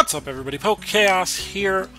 What's up, everybody? PokéKaos here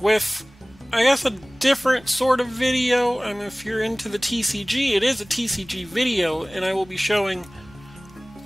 with, I guess, a different sort of video. I if you're into the TCG, it is a TCG video, and I will be showing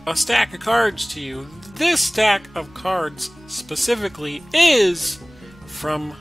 a stack of cards to you. This stack of cards specifically is from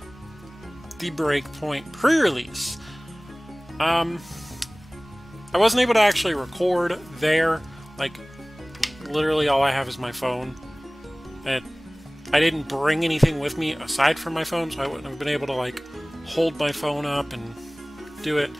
the Breakpoint pre-release. Um, I wasn't able to actually record there. Like, literally all I have is my phone. And I didn't bring anything with me aside from my phone, so I wouldn't have been able to, like, hold my phone up and do it.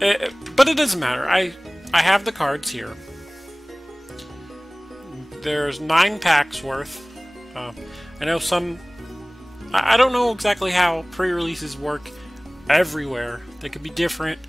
it eh, but it doesn't matter. I, I have the cards here. There's nine packs worth. Uh, I know some... I, I don't know exactly how pre-releases work everywhere. They could be different.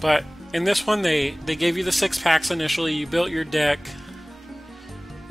But in this one, they, they gave you the six packs initially. You built your deck.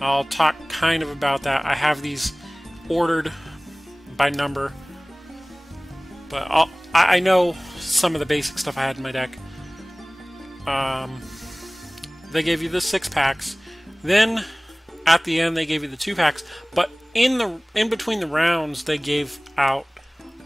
I'll talk kind of about that. I have these ordered by number. But I'll, I know some of the basic stuff I had in my deck. Um, they gave you the six packs. Then at the end they gave you the two packs. But in the in between the rounds they gave out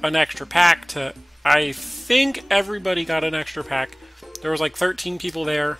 an extra pack to I think everybody got an extra pack. There was like 13 people there.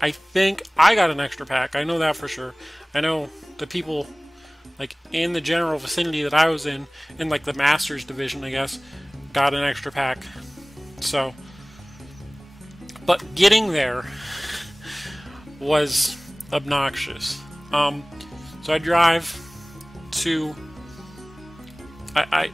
I think I got an extra pack. I know that for sure. I know the people like in the general vicinity that I was in, in like the Masters division, I guess, got an extra pack. So, but getting there was obnoxious. Um, so I drive to. I,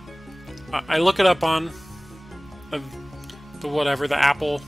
I I look it up on uh, the whatever the Apple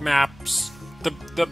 Maps the the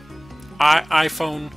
I, iPhone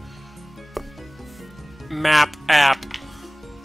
map app,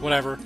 whatever,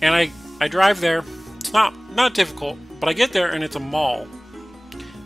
and I I drive there. It's not not difficult, but I get there and it's a mall.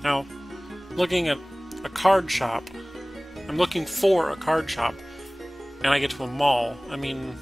Now, looking at a card shop, I'm looking for a card shop, and I get to a mall. I mean,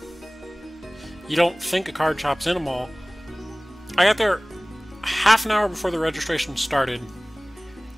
you don't think a card shop's in a mall. I got there half an hour before the registration started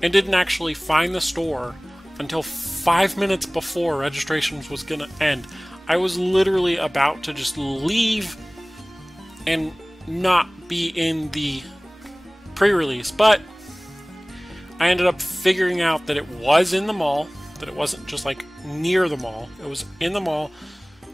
and didn't actually find the store until five minutes before registrations was gonna end. I was literally about to just leave and not be in the pre-release, but I ended up figuring out that it was in the mall, that it wasn't just like near the mall. It was in the mall.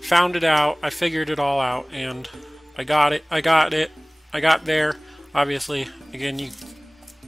Found it out. I figured it all out and I got it. I got it. I got there. Obviously, again, you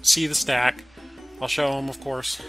see the stack. I'll show them, of course.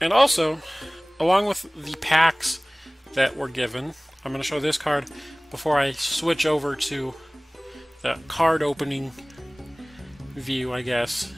And also, along with the packs that were given, I'm going to show this card before I switch over to the card opening view, I guess.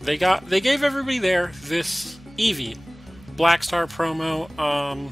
They got they gave everybody there this Eevee Black Star promo um,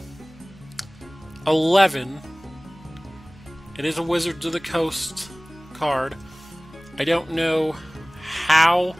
11. It is a Wizards of the Coast card. I don't know how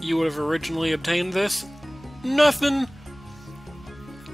you would have originally obtained this nothing,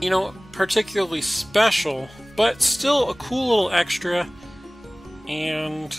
you know, particularly special, but still a cool little extra. And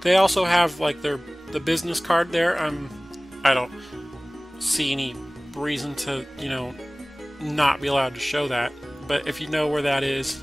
they also have like their the business card there. I'm I don't see any reason to, you know, not be allowed to show that. But if you know where that is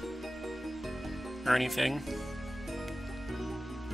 or anything,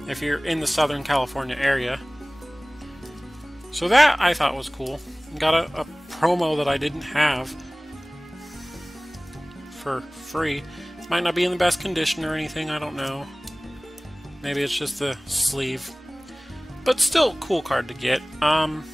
if you're in the Southern California area. So that I thought was cool got a, a promo that I didn't have for free. Might not be in the best condition or anything, I don't know. Maybe it's just the sleeve. But still, cool card to get. Um,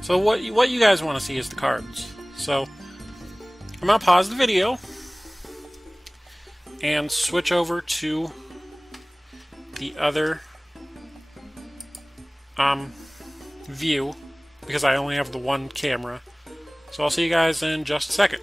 so what you, what you guys want to see is the cards. So I'm going to pause the video and switch over to the other um, view because I only have the one camera. So I'll see you guys in just a second.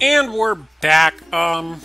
And we're back. Um,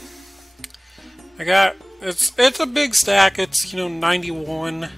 I got it's it's a big stack. It's you know 91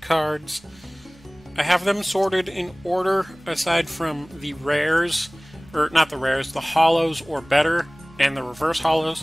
cards. I have them sorted in order aside from the rares, or not the rares, the holos or better, and the reverse holos,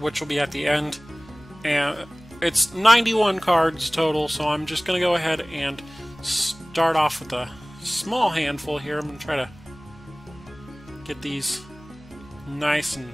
which will be at the end. And it's 91 cards total, so I'm just to go ahead and start off with a small handful here. I'm to try to get these nice and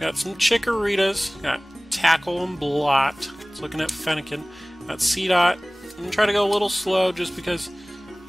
Got some Chikoritas. Got Tackle and Blot. It's looking at Fennekin. Got Seedot. I'm going to try to go a little slow just because...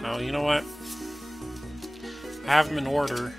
Oh, you know what? I have them in order.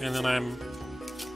And then I'm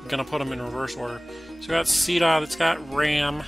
to put them in reverse order. So got Seedot. It's got Ram.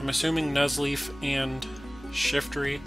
I'm assuming Nuzleaf and Shiftry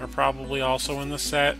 are probably also in the set.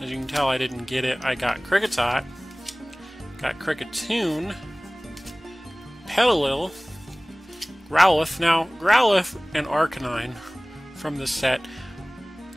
As you can tell, I didn't get it. I got Kricketot, got Kricketune, Petilil, Growlithe. Now, Growlithe and Arcanine from the set,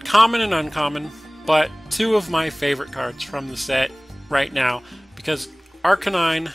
common and uncommon, but two of my favorite cards from the set right now because Arcanine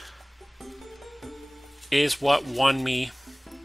is what won me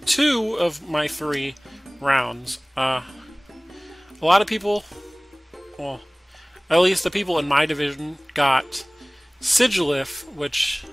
two of my three rounds. Uh, a lot of people, well, at least the people in my division got Sigilyph, which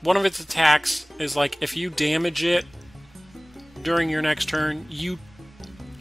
one of its attacks is like if you damage it during your next turn, you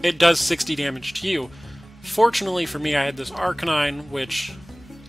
it does 60 damage to you. Fortunately for me, I had this Arcanine, which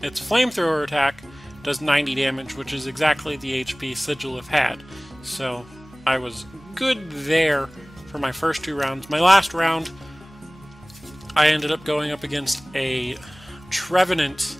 its flamethrower attack does 90 damage, which is exactly the HP Sigilyph had. So I was good there for my first two rounds. My last round, I ended up going up against a Trevenant,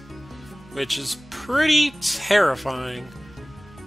which is pretty terrifying.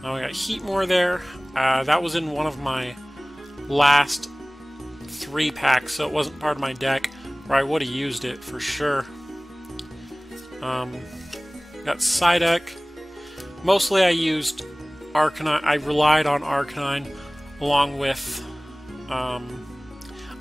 Now I got Heatmor there. Uh, that was in one of my last three packs, so it wasn't part of my deck, or I would have used it for sure. Um, got Psyduck. Mostly I used Arcanine. I relied on Arcanine along with um,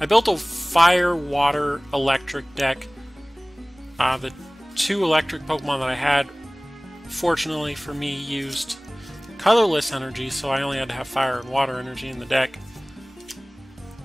I built a fire, water, electric deck. Uh, the two electric Pokemon that I had, fortunately for me, used colorless energy, so I only had to have fire and water energy in the deck.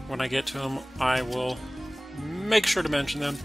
When I get to them, I will make sure to mention them.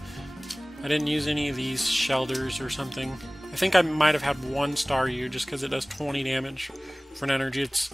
I didn't use any of these shelters or something. I think I might have had one Staryu just because it does 20 damage for an energy. It's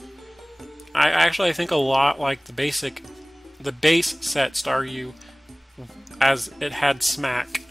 I actually I think a lot like the basic the base set Staryu as it had smack.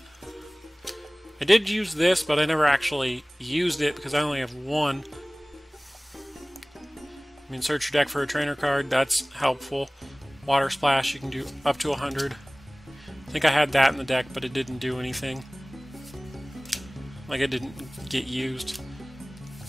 I did use this, but I never actually used it because I only have one. I mean, search your deck for a trainer card, that's helpful. Water Splash, you can do up to 100. I think I had that in the deck, but it didn't do anything. Like, it didn't get used.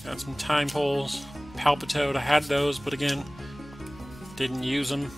Got some Tympoles, Palpitoad, I had those, but again, didn't use them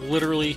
literally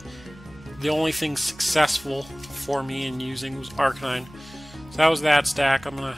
the only thing successful for me in using was Arcanine. So that was that stack. I'm gonna...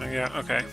Oh, yeah, okay.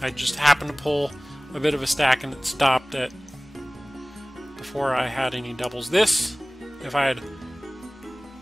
I just happened to pull a bit of a stack and it stopped it before I had any doubles. This, if I had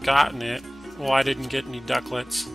gotten it, well, I didn't get any Duckletts.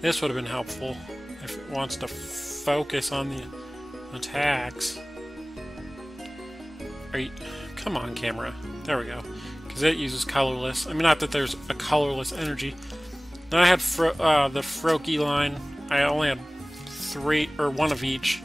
This would have been helpful if it wants to focus on the attacks. Are you... Come on, camera. There we go. Because it uses colorless. I mean, not that there's a colorless energy. Then I had Fro uh, the Froakie line. I only had three, or one of each.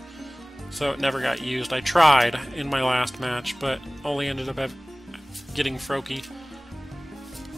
So it never got used. I tried in my last match, but only ended up getting Froakie.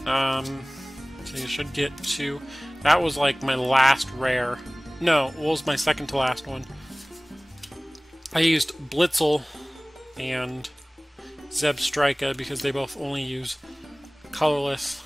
Um, so you should get two. That was like my last rare. No, it was my second to last one. I used Blitzle and Zeb Zebstrika because they both only use colorless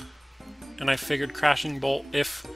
and I figured Crashing Bolt if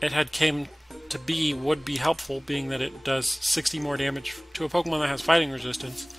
it had came to be would be helpful being that it does 60 more damage to a Pokemon that has fighting resistance.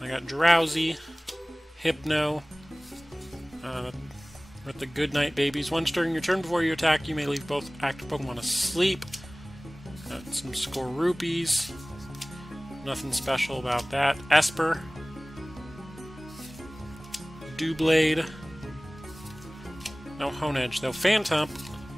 I got Drowzee, Hypno, uh, with the Goodnight Babies. Once during your turn before you attack, you may leave both active Pokemon asleep. Got some Skorupis. Nothing special about that. Espurr, Doublade. No Honedge, though. Phantump,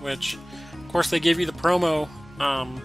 which, of course, they give you the promo, um,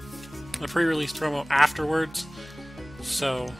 the pre-release promo afterwards, so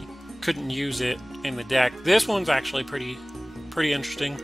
you couldn't use it in the deck. This one's actually pretty, pretty interesting,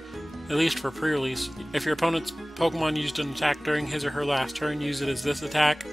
at least for pre-release. If your opponent's Pokemon used an attack during his or her last turn, use it as this attack.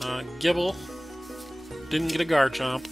Uh, Gible didn't get a Garchomp,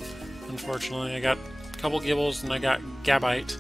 unfortunately. I got a couple Gibles, and I got Gabite.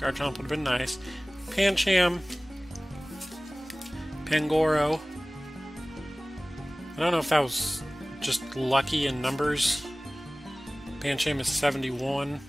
Garchomp would have been nice. Pancham. Pangoro. I don't know if that was just lucky in numbers. Pancham is 71,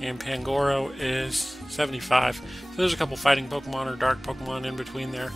and Pangoro is 75. So there's a couple fighting Pokemon or dark Pokemon in between there.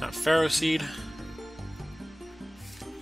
Not Ferroseed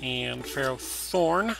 and Ferrothorn.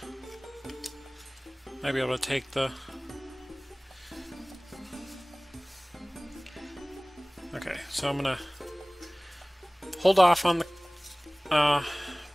Might be able to take the... Okay, so I'm going to hold off on the uh,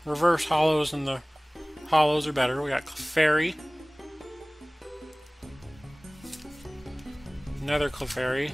reverse holos and the holos are better. We got Clefairy. Another Clefairy.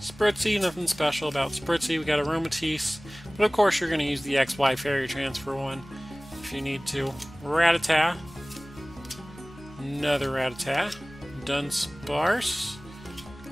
Spritzee, nothing special about Spritzee. We got Aromatisse. But of course you're going to use the XY Fairy Transfer one if you need to. Rattata. Another Rattata. Dunsparce.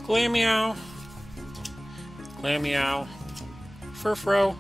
Glameow. Glameow. Furfrou.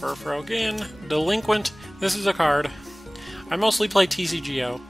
Furfrou again. Delinquent. This is a card. I mostly play TCGO.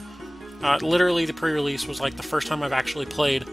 Uh, literally, the pre-release was like the first time I've actually played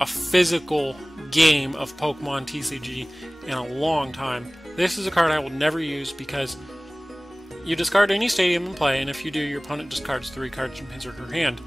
a physical game of Pokemon TCG in a long time. This is a card I will never use because you discard any stadium in play, and if you do, your opponent discards three cards from his or her hand.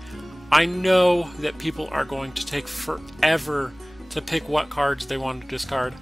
I know that people are going to take forever to pick what cards they want to discard,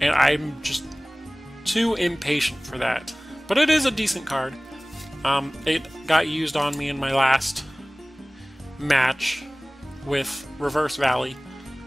and I'm just too impatient for that. But it is a decent card. Um, it got used on me in my last match with Reverse Valley.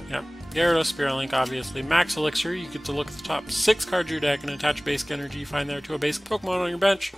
Yep. Gyarados, Spirit Link, obviously. Max Elixir, you get to look at the top six cards of your deck and attach basic energy you find there to a basic Pokemon on your bench.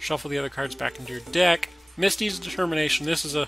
Shuffle the other cards back into your deck. Misty's Determination, this is a,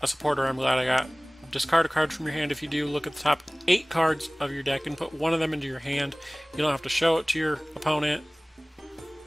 a supporter I'm glad I got. Discard a card from your hand if you do. Look at the top eight cards of your deck and put one of them into your hand. You don't have to show it to your opponent.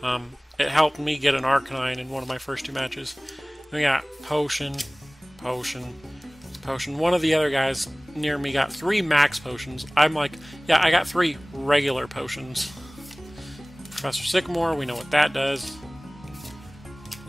Um, it helped me get an Arcanine in one of my first two matches. we got Potion, Potion, Potion. One of the other guys near me got three max potions. I'm like, yeah, I got three regular potions. Professor Sycamore, we know what that does.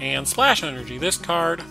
And Splash Energy. This card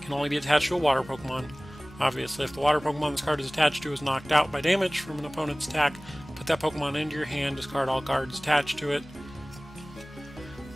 can only be attached to a water Pokemon. Obviously, if the water Pokemon this card is attached to is knocked out by damage from an opponent's attack, put that Pokemon into your hand, discard all cards attached to it.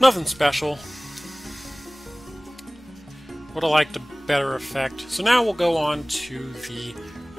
Nothing special. Would have liked a better effect. So now we'll go on to the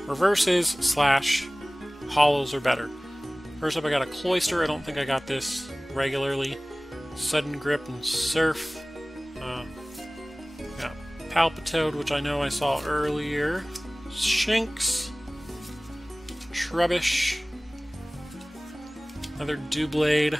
reverses slash holos are better. First up, I got a Cloyster. I don't think I got this regularly. Sudden Grip and Surf. Uh, Palpitoad, which I know I saw earlier. Shinx. Trubbish. Another Doublade,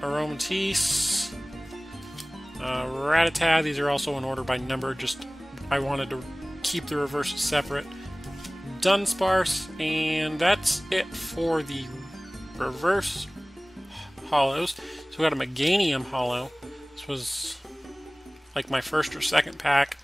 Aromatisse. Uh, Rattata, these are also in order by number, just I wanted to keep the reverses separate. Dunsparce, and that's it for the reverse holos. So we got a Meganium holo. This was like my first or second pack.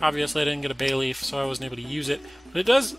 Obviously, I didn't get a Bayleef, so I wasn't able to use it. But it does.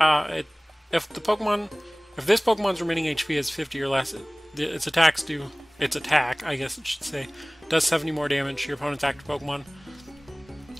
Uh, it, if the Pokemon, if this Pokemon's remaining HP is 50 or less, it, its attacks do. Its attack, I guess it should say, does 70 more damage to your opponent's active Pokemon.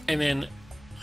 And then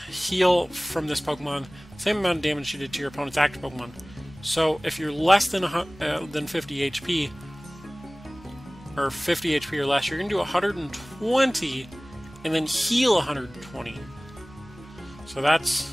heal from this Pokemon same amount of damage you did to your opponent's active Pokemon. So if you're less than uh, than 50 HP, or 50 HP or less, you're going to do 120 and then heal 120. So that's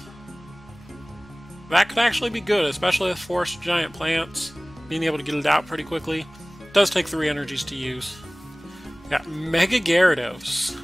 that could actually be good, especially with forest giant plants. Being able to get it out pretty quickly. It does take three energies to use. Got Mega Gyarados.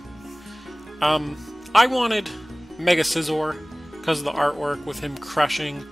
Um, I wanted Mega Scizor because of the artwork with him crushing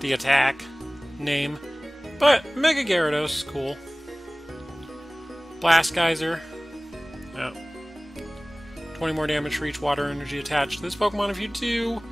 the attack name. But Mega Gyarados is cool. Blast Geyser. Yeah. 20 more damage for each water energy attached to this Pokemon. If you do,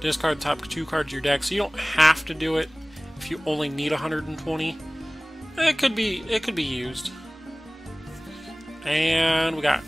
discard the top two cards of your deck, so you don't have to do it if you only need 120. It could be it could be used. And we got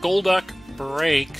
Golduck Break.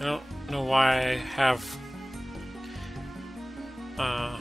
I don't know why I have uh,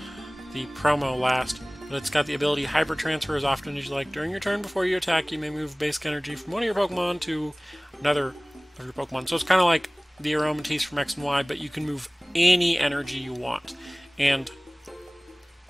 the promo last, but it's got the ability Hyper Transfer as often as you like. During your turn before you attack, you may move basic energy from one of your Pokemon to another of your Pokemon. So it's kind of like the Aromatisse from X and Y, but you can move any energy you want. And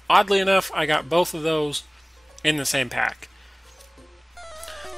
oddly enough, I got both of those in the same pack.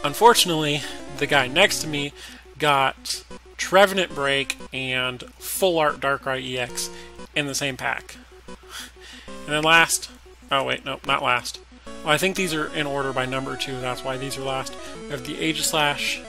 Unfortunately, the guy next to me got Trevenant Break and Full Art Darkrai EX in the same pack. And then last, oh wait, no, not last. Well, I think these are in order by number two, that's why these are last. We have the Aegislash,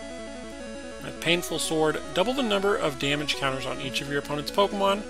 a Painful Sword, double the number of damage counters on each of your opponent's Pokemon,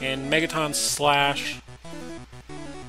and Megaton Slash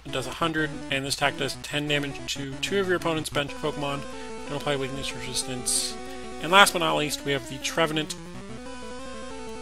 it does 100, and this attack does 10 damage to two of your opponent's bench Pokemon. Don't apply weakness resistance. And last but not least, we have the Trevenant,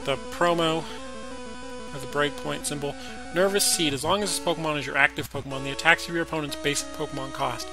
the promo, or the breakpoint symbol. Nervous Seed. As long as this Pokemon is your active Pokemon, the attacks of your opponent's basic Pokemon cost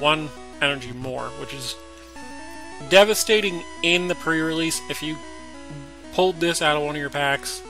one energy more, which is devastating in the pre-release. If you pulled this out of one of your packs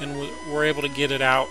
and were able to get it out,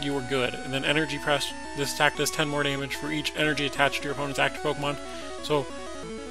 you were good. And then Energy Press, this attack does 10 more damage for each energy attached to your opponent's active Pokemon. So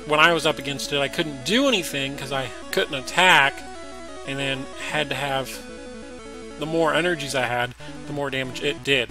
when I was up against it, I couldn't do anything because I couldn't attack, and then had to have the more energies I had, the more damage it did.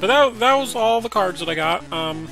But that, that was all the cards that I got. Um,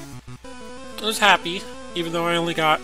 I was happy, even though I only got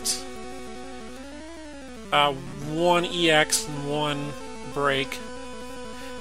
uh, one EX and one break.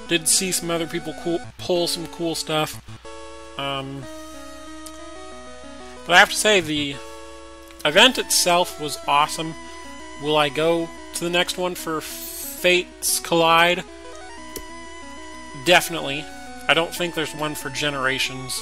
Did see some other people cool, pull some cool stuff. Um, but I have to say, the event itself was awesome. Will I go to the next one for Fates Collide? Definitely. I don't think there's one for Generations,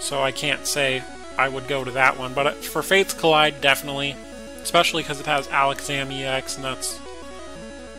so I can't say I would go to that one. But uh, for Fates Collide, definitely. Especially because it has Alakazam EX, and that's...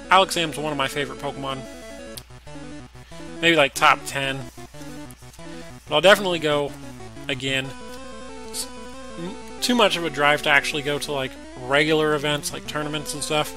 Alakazam's one of my favorite Pokemon. Maybe like top 10. But I'll definitely go again. It's too much of a drive to actually go to like regular events, like tournaments and stuff.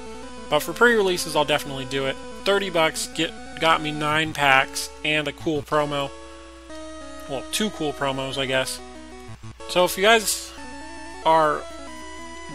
But for pre-releases, I'll definitely do it. 30 bucks get got me 9 packs and a cool promo. Well, two cool promos, I guess. So if you guys are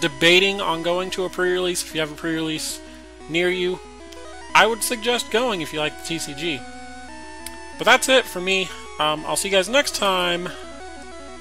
debating on going to a pre-release, if you have a pre-release near you, I would suggest going if you like the TCG. But that's it for me. Um, I'll see you guys next time.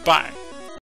Bye.